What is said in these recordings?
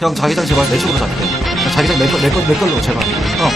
형 자기장 제발 내 쪽으로 잡게. 형, 자기장 내, 걸- 내, 걸- 내 걸로 제발. 형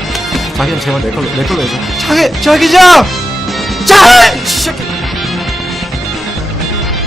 자기장 제발 내 걸로 내 걸로 해줘. 자기 자기장. 자. 이 새끼.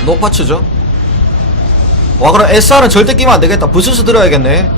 노파츠죠? 와 그럼 SR은 절대 끼면 안 되겠다. 부스스 들어야겠네.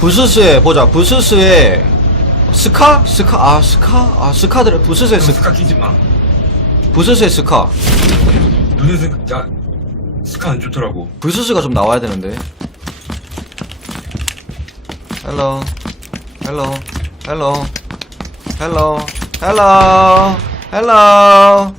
부스스에 보자. 부스스에 스카 스카 아 스카 아 스카 들어 부스스에 스카 스카 끼지 마. 부스스에 스카 눈에서 야 스카 안 좋더라고. 부스스가 좀 나와야 되는데. 헬로 헬로 헬로 헬로 헬로 헬로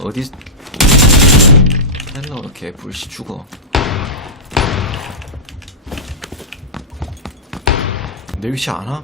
어디 헬로 이렇게 불씨 죽어. 내 위치 아나?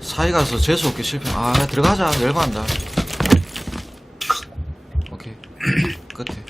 사이 가서 재수없게 실패. 아 들어가자. 열받는다 오케이 끝에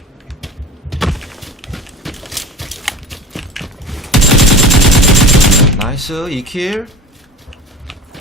나이스 2킬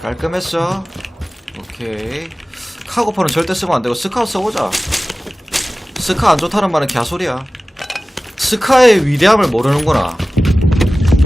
깔끔했어 오케이 카고퍼는 절대 쓰면 안되고 스카 써보자 스카 안 좋다는 말은 개소리야 스카의 위대함을 모르는구나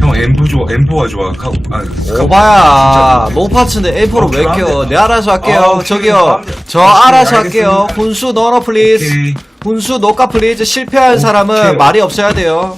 형 엠보 좋아. 엠보가 좋아. 카, 아. 오바야. 노파츠인데 A4를 왜 어, 껴? 마음대로. 내 알아서 할게요 아. 저기요 마음대로. 저 오케이, 알아서 알겠습니다. 할게요 훈수 너너 플리즈 오케이. 훈수 노카 플리즈 실패한 오케이. 사람은 말이 없어야 돼요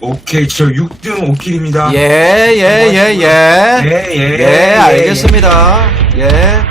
오케이. 저 6등 5킬입니다. 예예 예 예 예, 예, 예. 예, 알겠습니다 예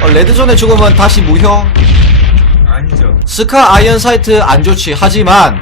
어, 레드존에 죽으면 다시 무효 아니죠. 스카 아이언 사이트 안 좋지 하지만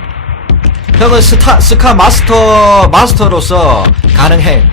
형은 스타 스카 마스터 마스터로서 가능해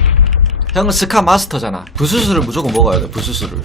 형은 스카 마스터잖아 부수수를 무조건 먹어야 돼 부수수를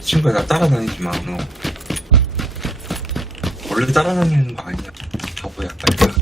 친구야 나 따라다니지 마. 너. 원래 따라다니는 거 아니야. 바보야. 빨리.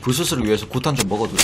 부수수를 위해서 구탄 좀 먹어두자.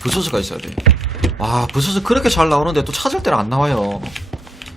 부수수가 있어야 돼. 와, 부수수 그렇게 잘 나오는데 또 찾을 때는 안 나와요.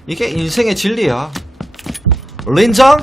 이게 인생의 진리야. 린장?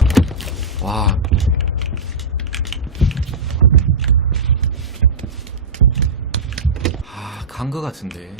와. 아, 간 거 같은데.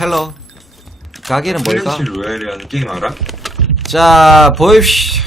헬로. 가게는 뭘까? 플래시 로얄이라는 게임 알아? 자, 보입시.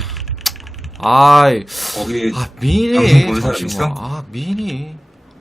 아이, 거기 아, 미니. 방송 보는 사람 잠시만. 있어? 아, 미니.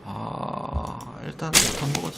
아, 일단 못한 먹어도.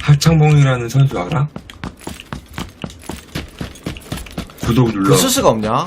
하창봉이라는 선수 알아? 구독 눌러. 부스스가 없냐?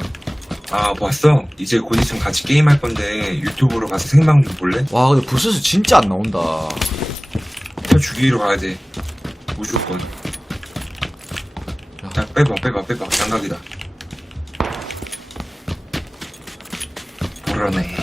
아 봤어. 이제 곧 있으면 같이 게임 할 건데 유튜브로 가서 생방송 볼래? 와, 근데 부스스 진짜 안 나온다. 혀 죽이러 가야 돼. 무조건. 자 빼봐 빼봐 빼봐 장각이다. 보라네.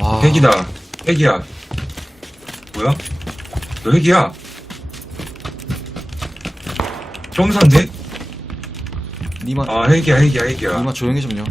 와. 핵이다. 핵이야. 뭐야? 너 핵이야. 점사인데? 니마, 아 핵이야 핵이야 핵이야. 니마 조용히 좀요.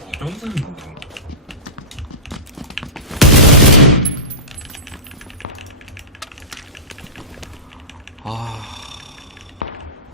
어, 점사는 뭔가.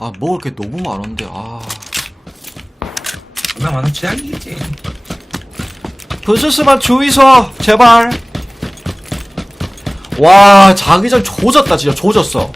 아, 먹을 게 너무 많은데, 아. 나 많은 취향이지. 부스스만 주의서, 제발. 와, 자기장 조졌다, 진짜 조졌어.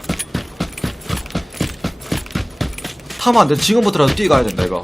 타면 안 돼. 지금부터라도 뛰어가야 된다, 이거.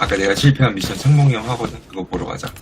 아까 내가 실패한 미션 성공이 형 하거든. 그거 보러 가자.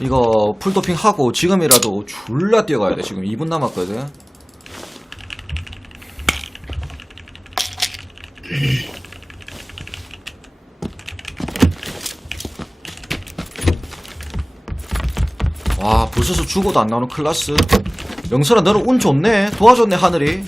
이거 풀도핑 하고 지금이라도 졸라 뛰어가야 돼. 지금 2분 남았거든. 와, 부스스 죽어도 안 나오는 클라스. 영설아, 너는 운 좋네. 도와줬네, 하늘이.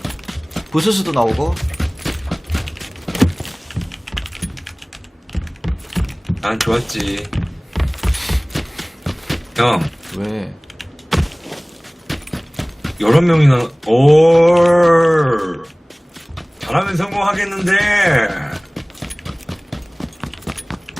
부스스도 나오고. 난 좋았지. 형, 왜? 여러 명이나, 올. 하면 성공하겠는데.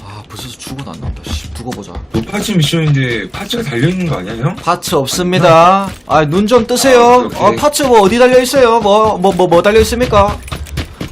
아 부스스 죽어도 안 나온다 씨 두고 보자 노파츠 미션인데 파츠가 달려있는 거 아니야, 형? 파츠 없습니다 아 눈좀 뜨세요 아, 오케이, 오케이. 어 파츠 뭐 어디 달려있어요 뭐 뭐 뭐 뭐 달려있습니까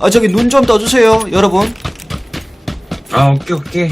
아 저기 눈 좀 떠주세요 여러분 아, 오케이, 오케이.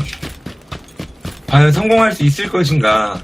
과연 성공할 수 있을 것인가?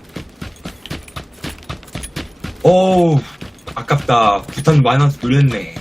오우, 아깝다. 부탄 마이너스 노렸네.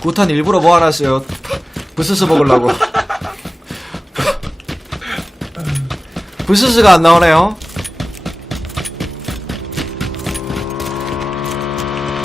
구탄 일부러 모아놨어요? 부스스 먹으려고. 부스스가 안 나오네요.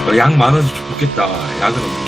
어, 양 많아서 좋겠다. 약은 없는데.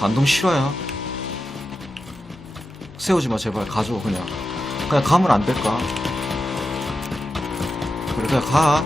반동 싫어요. 세우지 마 제발. 가져 그냥. 그냥 가면 안 될까 그래 그냥 가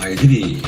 아, 애들이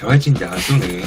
개활진데 안 쏘네.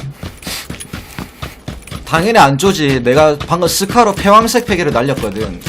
당연히 안 쪼지. 내가 방금 스카로 패왕색 패기를 날렸거든.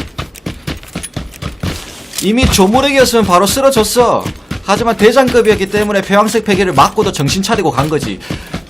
이미 조무reg이었으면 바로 쓰러졌어. 하지만 대장급이었기 때문에 패왕색 패기를 맞고도 정신 차리고 간 거지.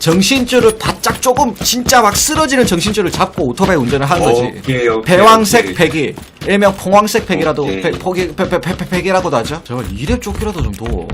정신줄을 바짝 조금 진짜 막 쓰러지는 정신줄을 잡고 오토바이 운전을 한 거지. 오케이, 오케이, 배왕색 오케이. 패기. 일명 봉황색 오케이. 포기, 패, 패기라고도 하죠. 저걸 이랩 조끼라도 좀 둬.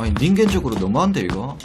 아니 닌겐적으로 너무한데 이거.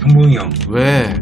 성봉이 형, 왜?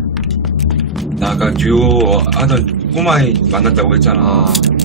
나 아까 듀오 하던 꼬마애 만났다고 했잖아. 아.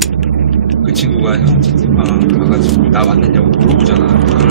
그 친구가 형 채팅방 가가지고 나 만났냐고 물어보잖아. 그럴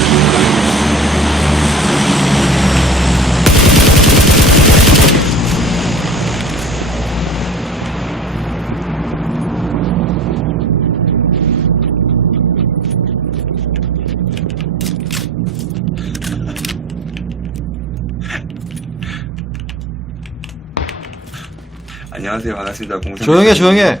안녕하세요. 반갑습니다. 공상 조용해 조용해.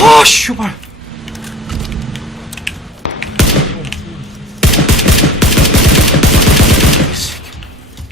아 씨발.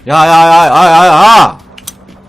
야야야야야야.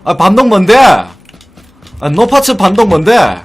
아 반동 뭔데? 아 노파츠 반동 뭔데?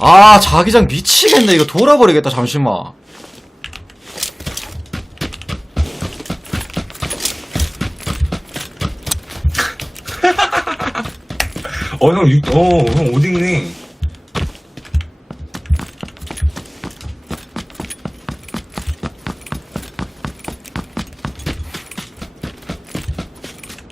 아 자기장 미치겠네. 이거 돌아버리겠다 잠시만 어, 형, 육- 어, 형 오딩이네.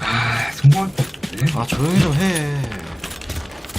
아, 성공할 것 같은데? 아 조용히 좀 해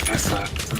알았어, 알았어.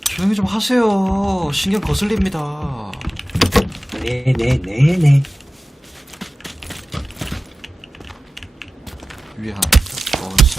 조용히 좀 하세요 신경 거슬립니다 네네네네. 위에 하나 어, 씨.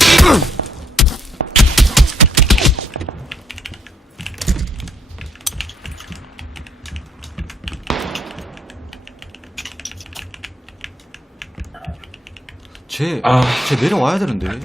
쟤, 아. 쟤 내려와야 되는데.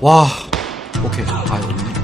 와, 오케이. 아, 없네.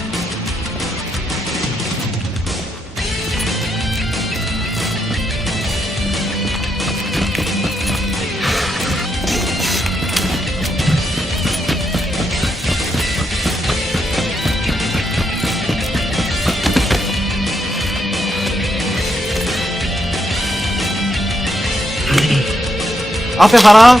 앞에 하나.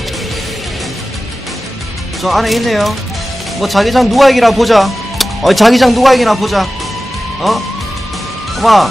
저 안에 있네요. 뭐 자기장 누가 이기나 보자. 어 자기장 누가 이기나 보자. 어? 엄마.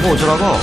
뭐 어쩌라고?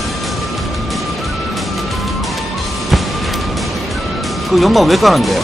그 연막 왜 까는데?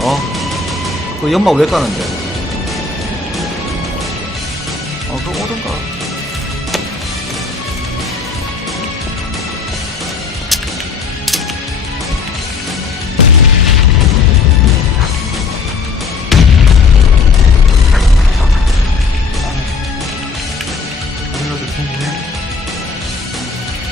어? 그 연막 왜 까는데?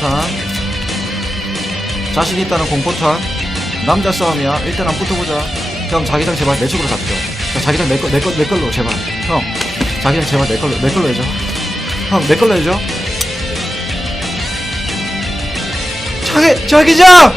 공포탄. 자신 있다는 공포탄. 남자 싸움이야. 일단 한 붙어보자. 형, 자기장 제발 내 쪽으로 잡죠. 자, 자기장 내, 거, 내, 거, 내 걸로, 제발. 형, 자기장 제발 내 걸로, 내 걸로 해줘. 형, 내 걸로 해줘. 자기, 자기장!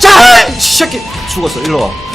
자! 이 새끼! 죽었어, 일로 와.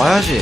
와야지.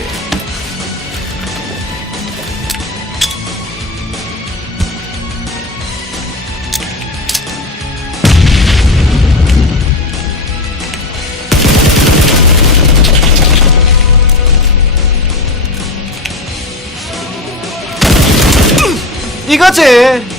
이거지.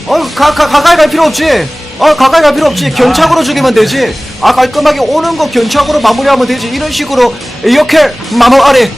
어, 가, 가, 가까이 갈 필요 없지. 어, 가까이 갈 필요 없지. 견착으로 죽이면 되지. 아, 깔끔하게 오는 거 견착으로 마무리하면 되지. 이런 식으로 이렇게 마무리.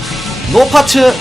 노 파츠,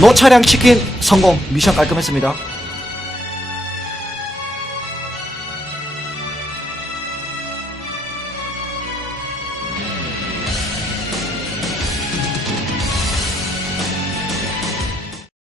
노 차량 치킨 성공. 미션 깔끔했습니다.